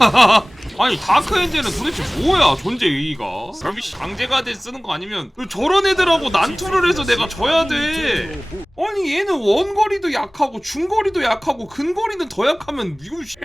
아니 다크 엔젤은 도대체 뭐야 존재 의의가? 라비씨 강제가대 쓰는 거 아니면 왜 저런 애들하고 난투를 해서 내가 져야 돼. 아니 얘는 원거리도 약하고 중거리도 약하고 근거리는 더 약하면 이거 씨,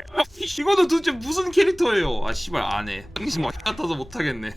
이거는 도대체 무슨 캐릭터예요? 아 씨발 안해. 당신 막 같아서 못하겠네.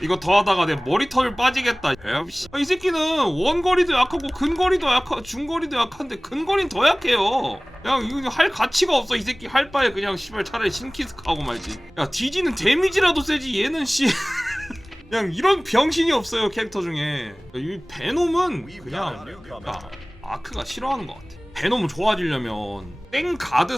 이거 더 하다가 내 머리털 빠지겠다. 야, 씨. 아, 이 새끼는 원거리도 약하고 근거리도 약하고 중거리도 약한데 근거리는 더 약해요. 그냥 이거 할 가치가 없어 이 새끼. 할 바에 그냥 씨발 차라리 신키스크 하고 말지. 야 디지는 데미지라도 세지 얘는 씨. 그냥 이런 병신이 없어요 캐릭터 중에. 이 베놈은 그냥 야, 아크가 싫어하는 것 같아. 베놈 좋아지려면 땡 가드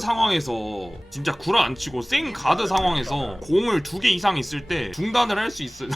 상황에서 진짜 구라 안 치고 생 가드 상황에서 공을 두 개 이상 있을 때 중단을 할 수 있어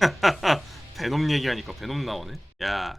베놈 얘기하니까 베놈 나오네. 야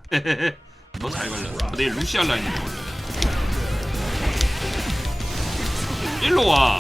너 잘 걸렸어. 내일 루시알 라인 걸려 일로 와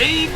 에이브.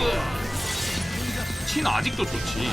친 아직도 좋지.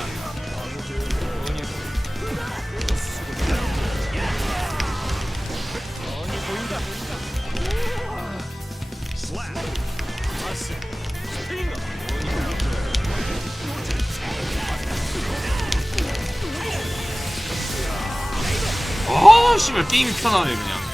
아 씨발 게임이 편하네 그냥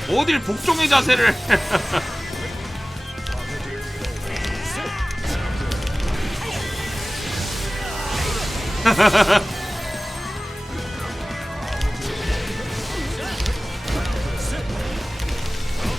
어딜 복종의 자세를.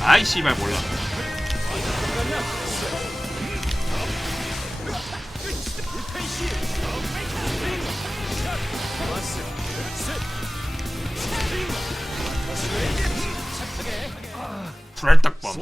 아이 씨발 몰라 불알딱밤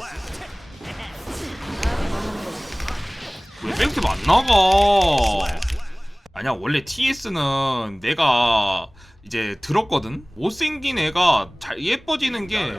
왜 뱅템 안 나가. 아니야 원래 TS는 내가 이제 들었거든? 못생긴 애가 잘 예뻐지는 게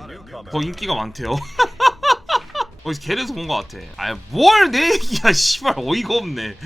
더 인기가 많대요. 걔에서 본 것 같아. 아뭘 내 얘기야 씨발. 어이가 없네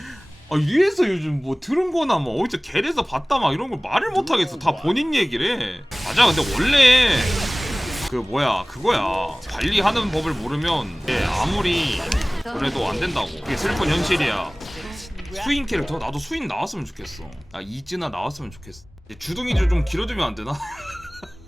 아 위에서 요즘 뭐 들은 거나 뭐 어디서 걔에서 봤다 막 이런 걸 말을 못 하겠어. 다 본인 얘기래. 맞아 근데 원래 그 뭐야 그거야. 관리하는 법을 모르면 예, 아무리 그래도 안 된다고. 그게 슬픈 현실이야. 수인 캐릭터? 나도 수인 나왔으면 좋겠어. 아 이즈나 나왔으면 좋겠어. 근데 주둥이를 좀 길어주면 안 되나?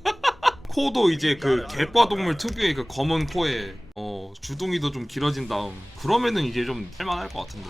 코도 이제 그 갯과동물 특유의 그 검은 코에 어 주둥이도 좀 길어진 다음. 그러면은 이제 좀 할만할 것 같은데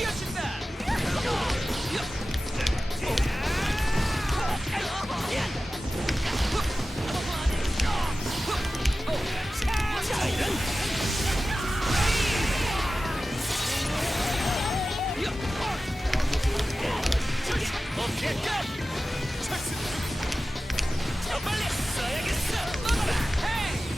되어진다!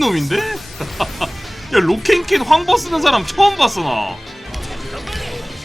미친놈인데? 야 로켄켄 황버 쓰는 사람 처음 봤어 나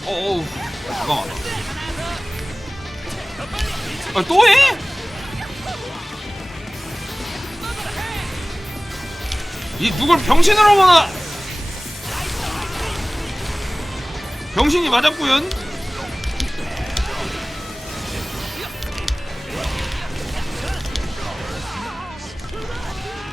어어 잠깐만 아 또 해? 이 누굴 병신으로 보나 병신이 맞았구연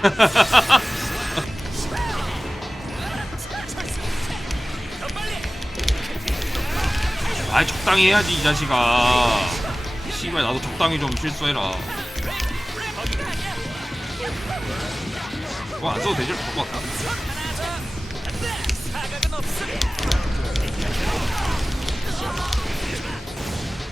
아이 적당히 해야지 이 자식아 씨발 나도 적당히 좀 실수해라 그거 안 써도 되지? 그거 같다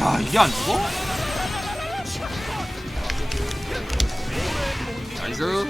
야 이게 안 죽어? 나이스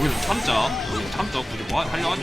여기서 참자. 참자. 굳이 뭐 하려 하지?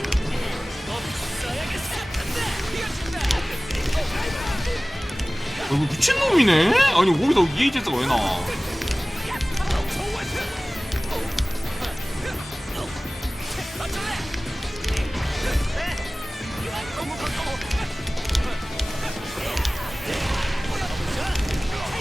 어, 이거 미친놈이네? 아니 거기서 EHS가 왜 나와?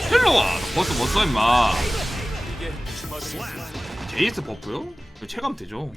헬로와! 버스 못써 임마 제이스 버프요? 이거 체감 되죠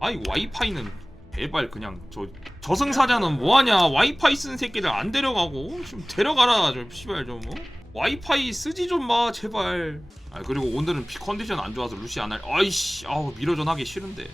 아이 와이파이는 제발 그냥 저 저승사자는 뭐하냐 와이파이 쓰는 새끼들 안 데려가고 좀 데려가라 좀 씨발 좀 어? 와이파이 쓰지 좀 마 제발 아 그리고 오늘은 피 컨디션 안 좋아서 루시 안할 아이씨 아우 미러전 하기 싫은데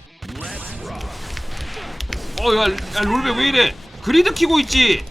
어야 야, 롤베 왜 이래 그리드 키고 있지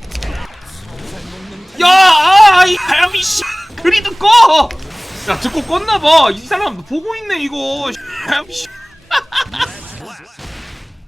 야, 아, 이 하야미 씨, 그리드 꺼. 야, 듣고 껐나봐. 이 사람 보고 있네 이거.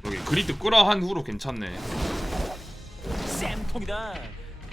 여기 그리드 끄라 한 후로 괜찮네. 쌤통이다.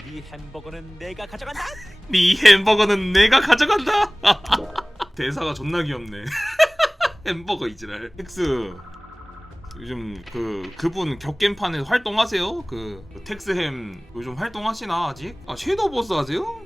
네 햄버거는 내가 가져간다. 네 햄버거는 내가 가져간다. 대사가 존나 귀엽네. 햄버거 이지랄. 텍스. 요즘 그 그분 격겜판에서 활동하세요? 그, 그 텍스햄 요즘 활동하시나 아직? 아 섀도우 보스 하세요?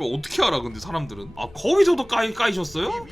이거 어떻게 알아 근데 사람들은? 아 거기서도 까이 까이셨어요?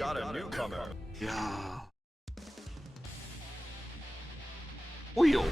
야. 오이요.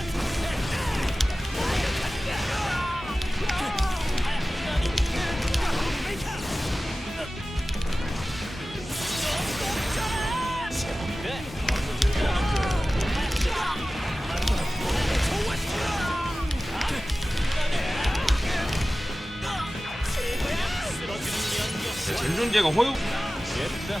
젠존재가 허용 얘들아,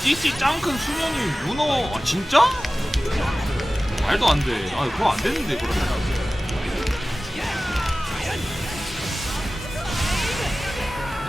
CC 짱큰 수면이 문어 아 진짜? 말도 안 돼. 아 그거 안 되는데 그러면.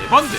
에반데.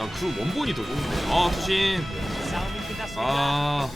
야그 원본이 더 좋은데. 아 수신. 아.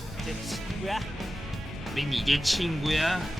우린 이제 친구야.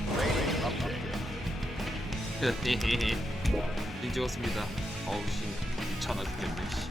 진 찍었습니다. 어우 씨 귀찮아 죽겠네. 씨.